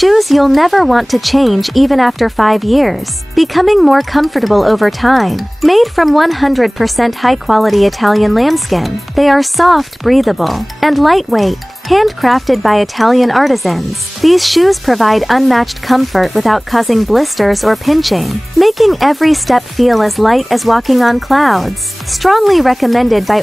Shoes you'll never want to change even after 5 years, becoming more comfortable over time. Made from 100% high-quality Italian lambskin, they are soft, breathable, and lightweight, Handcrafted by Italian artisans, these shoes provide unmatched comfort without causing blisters or pinching, making every step feel as light as walking on clouds. Strongly recommended by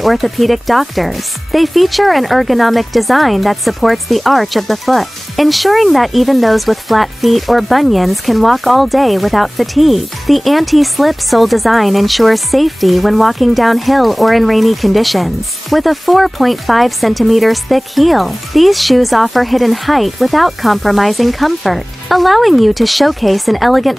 orthopedic doctors, they feature an ergonomic design that supports the arch of the foot, ensuring that even those with flat feet or bunions can walk all day without fatigue. The anti-slip sole design ensures safety when walking downhill or in rainy conditions. With a 4.5 centimeters thick heel, these shoes offer hidden height without compromising comfort, allowing you to showcase an elegant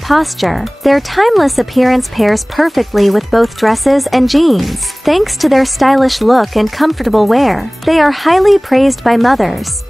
posture. Their timeless appearance pairs perfectly with both dresses and jeans. Thanks to their stylish look and comfortable wear, they are highly praised by mothers,